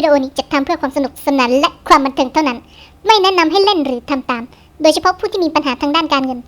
วิดีโอนี้จัดทำเพื่อความสนุกสนานและความบันเทิงเท่านั้น ไม่แนะนำให้เล่นหรือทำตาม โดยเฉพาะผู้ที่มีปัญหาทางด้านการเงิน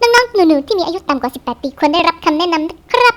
น้องๆ หนูๆ ที่มีอายุต่ำกว่า 18 ปีควรได้รับคำแนะนำนะครับ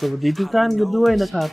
สวัสดีทุกท่านกันด้วยนะครับ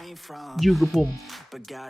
อยู่กับผม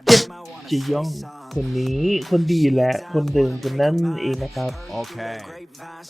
เจ็ดจียองคนนี้คนดีและคนเดิมกันนั่นเองนะครับ Okay.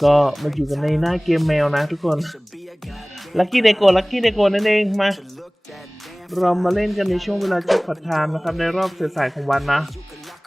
ก็มาอยู่กันในหน้าเกมแมวนะทุกคนลัคกี้เดโกลัคกี้เดโกนั่นเองมา เรามาเล่นกันในช่วงเวลาเจ็ดผัดทานนะครับ ในรอบสายๆของวันนะ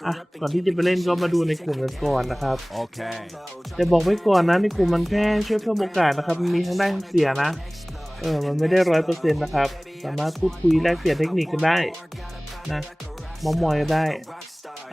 อะก่อนที่จะไปเล่นก็มาดูในกลุ่มกันก่อนนะครับ Okay. แต่บอกไว้ก่อนนะในกลุ่มมันแค่ช่วยเพิ่มโอกาสนะครับมันมีทั้งได้ทั้งเสียนะเออมันไม่ได้ร้อยเปอร์เซ็นต์นะครับ สามารถพูดคุยแลกเปลี่ยนเทคนิคกันได้นะมอมอยก็ได้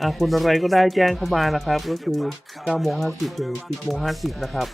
อะคุณอะไรก็ได้แจ้งเข้ามานะครับ ก็คือ9โมง50ถึง10โมง50นะครับ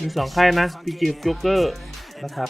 มีสองค่ายนะพีจีกับโจ๊กเกอร์นะครับ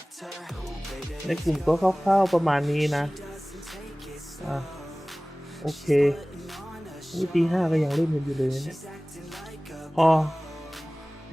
ในกลุ่มก็คร่าวๆประมาณนี้นะ อะ โอเควิตีห้าก็ยังเล่นกันอยู่เลยนะเนี่ยพอ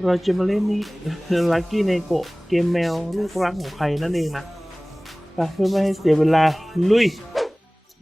เราจะมาเล่นนี้ลัคกี้เนโกะเกมแมวลูกรักของใครนั่นเองนะไปเพื่อไม่ให้เสียเวลา ลุย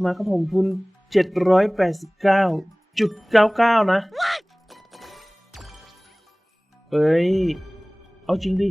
มาครับผมทุน 789.99 นะ เอ้ย เอาจริงดิ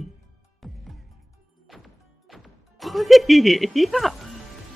เฮ้ยเหี้ย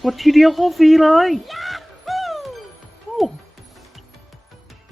กดทีเดียวเข้าฟรีเลยโอ้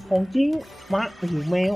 ของจริงมาโอ้โหแมว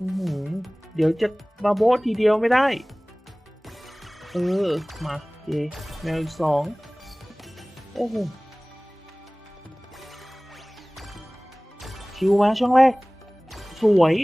อื้อหือเดี๋ยวจะมาโบสทีเดียวไม่ได้ เออ มาเจแมวอีกสอง โอ้โห คิวมาช่องแรก สวย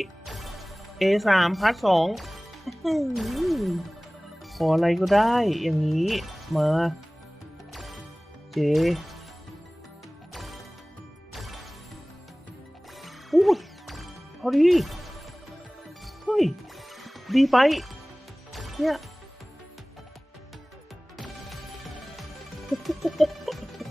A3 พาร์ทสองขออะไรก็ได้อย่างนี้มาเจอู้พอดีเฮ้ย ดีไป เนี่ย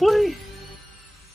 เฮ้ย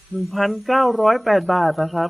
หนึ่งพันเก้าร้อยแปดบาทนะครับ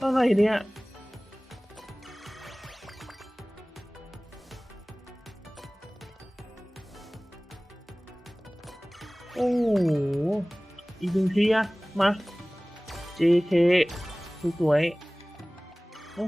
อะไรเนี่ยโอ้โหอีกหนึ่งทีอะมา JK สวยๆโอ้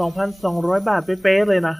สองพันสองร้อยบาทเป๊ะเลยนะ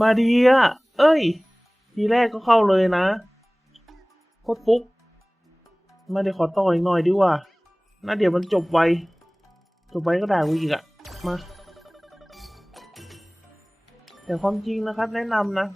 มาดีอะเอ้ย ทีแรกก็เข้าเลยนะโคตรฟุก มาเดี๋ยวขอต่ออีกหน่อยดีกว่าน่าเดี๋ยวมันจบไว จบไวก็ด่ากูอีกอะมา แต่ความจริงนะครับ แนะนำนะ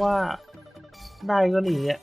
ว่าได้ก็หนีอะ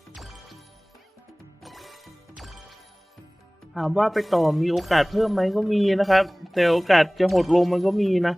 ถามว่าไปต่อมีโอกาสเพิ่มไหมก็มีนะครับ แต่โอกาสจะหดลงมันก็มีนะ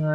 ไง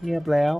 เงียบแล้ว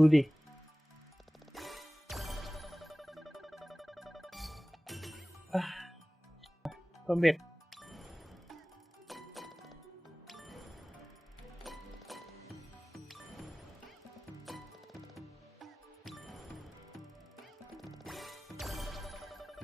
ดูดิอะสำเร็จ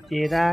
เจได้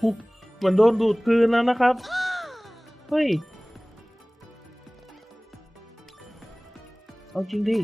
หุบเหมือนโดนดูดกลืนแล้วนะครับ เฮ้ย เอาจริงดิ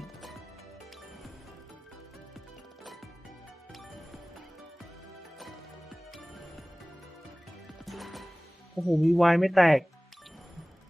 โอ้โหมีวายไม่แตก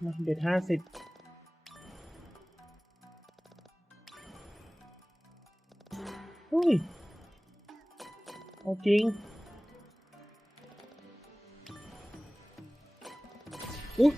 มาเด็ดห้าสิบเฮ้ย เอาจริง อุ๊ย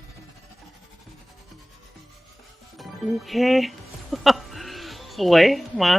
โอเค สวย มา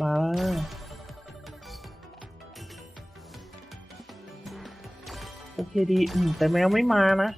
มา โอเคดี อืม แต่แมวไม่มานะ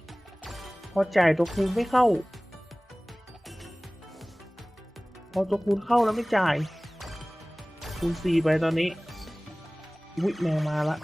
พอจ่ายตัวคูณไม่เข้า พอตัวคูณเข้าแล้วไม่จ่าย คูณสี่ไปตอนนี้ อุ๊ยแมวมาละ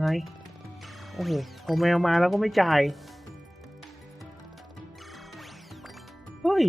ยังไง โอ้โหพอแมวมาแล้วก็ไม่จ่าย เฮ้ย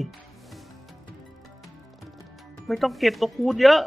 ไม่ต้องเก็บตัวคูณเยอะ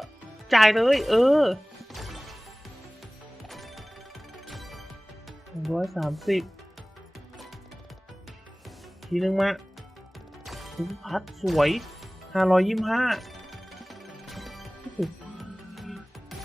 จ่ายเลย เออหนึ่งร้อยสามสิบทีนึงมาอุ๊ยพัดสวยห้าร้อยยี่ห้า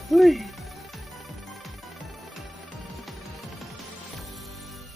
เฮ้ย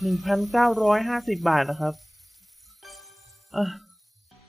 หนึ่งพันเก้าร้อยห้าสิบบาทนะครับ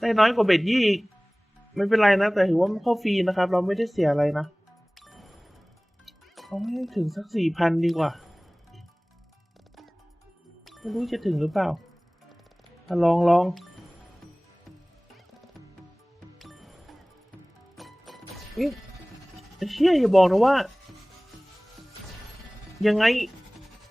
ได้น้อยกว่าเบ็ดยี่อีก ไม่เป็นไรนะ แต่ถือว่ามันเข้าฟรีนะครับ เราไม่ได้เสียอะไรนะ เอาให้ถึงสักสี่พันดีกว่า ไม่รู้จะถึงหรือเปล่าลองลองนี่ไอ้เชี่ยอย่าบอกนะว่า ยังไง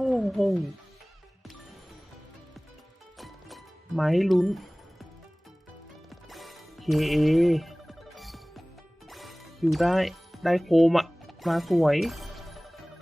อ้โหไม้ลุ้น KA อยู่ได้ ได้โคมอะมาสวย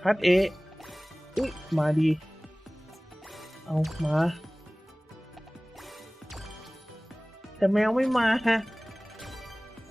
พัดเอ อุ้ย มาดี เอา มา แต่แมวไม่มาฮะ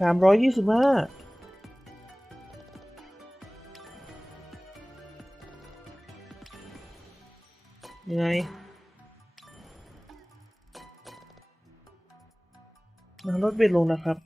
สามร้อยยี่สิบห้า ยังไงมาลดเบ็ดลงนะครับ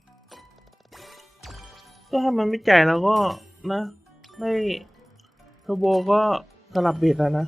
ก็ถ้ามันไม่จ่ายแล้วก็นะไม่เทอร์โบก็สลับเบ็ดแล้วนะ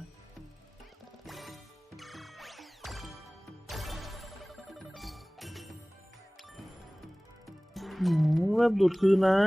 หืมเริ่มดูดคืนนะ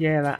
แย่ละ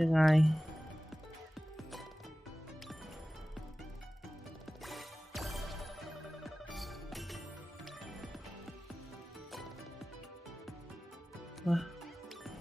ยังไง มา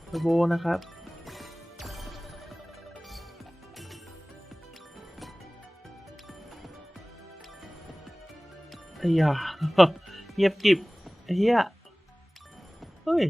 เทอร์โบนะครับไอ้ยาเงียบกิบไอ้เหี้ย เฮ้ย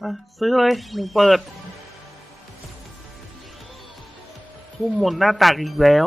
มาซื้อเลยหนึ่งเปิด ทุ่มหมดหน้าตักอีกแล้ว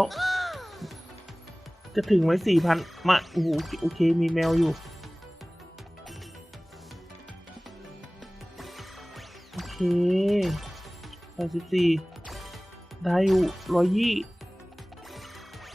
จะถึงไหมสี่พันมาโอ้โหโอเคมีแมวอยู่ โอเคแปดสิบสี่ได้อยู่ร้อยยี่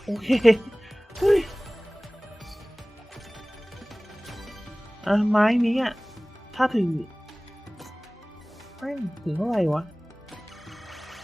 โอเคเฮ้ยอะไม้นี้อะ ถ้าถึงไม่งถึงเท่าไหร่วะ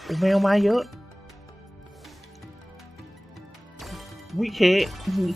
โอ้แมวมาเยอะ วิเค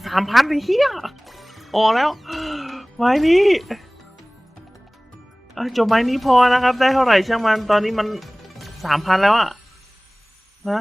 สามพันไอ้เหี้ยออกแล้ว ไม้นี้จบไม้นี้พอนะครับ ได้เท่าไหร่ช่างมันตอนนี้มันสามพันแล้วอะนะ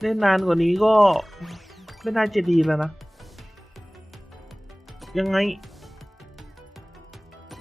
เล่นนานกว่านี้ก็ ไม่น่าจะดีแล้วนะ ยังไง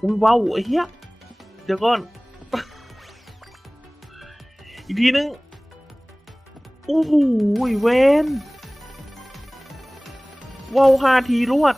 อุ้ยว้าวไอ้เหี้ย เดี๋ยวก่อน อีกทีนึง โอ้โหเวนว้าวห้าทีรวด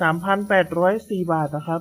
สามพันแปดร้อยสี่บาทนะครับ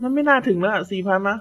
นั่นไม่น่าถึงแล้วสี่พันนะ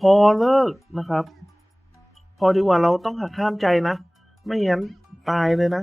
พอเลิกนะครับ พอดีกว่าเราต้องหักข้ามใจนะ ไม่งั้นตายเลยนะ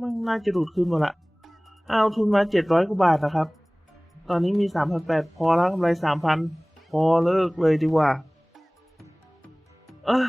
มันน่าจะดูดคืนหมดละ เอาทุนมาเจ็ดร้อยกว่าบาทนะครับ ตอนนี้มีสามพันแปดพอแล้วกำไรสามพันพอเลิกเลยดีกว่า เออ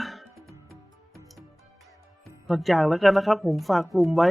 ก่อนจากแล้วกันนะครับ ผมฝากกลุ่มไว้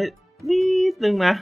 นี่นึงนะ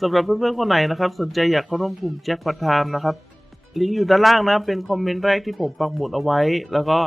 สำหรับเพื่อนๆคนไหนนะครับ สนใจอยากเข้าร่วมกลุ่มแจ็คพอตไทม์นะครับลิงก์อยู่ด้านล่างนะ เป็นคอมเมนต์แรกที่ผมปักหมุดเอาไว้ แล้วก็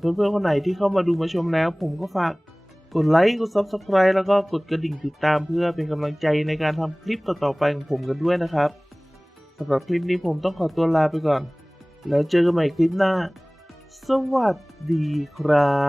เพื่อนๆคนไหนที่เข้ามาดูมาชมแล้ว ผมก็ฝากกดไลค์กด Subscribe แล้วก็กดกระดิ่งติดตามเพื่อเป็นกำลังใจในการทำคลิปต่อๆไปของผมกันด้วยนะครับสำหรับคลิปนี้ผมต้องขอตัวลาไปก่อน แล้วเจอกันใหม่คลิปหน้า สวัสดีครั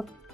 บ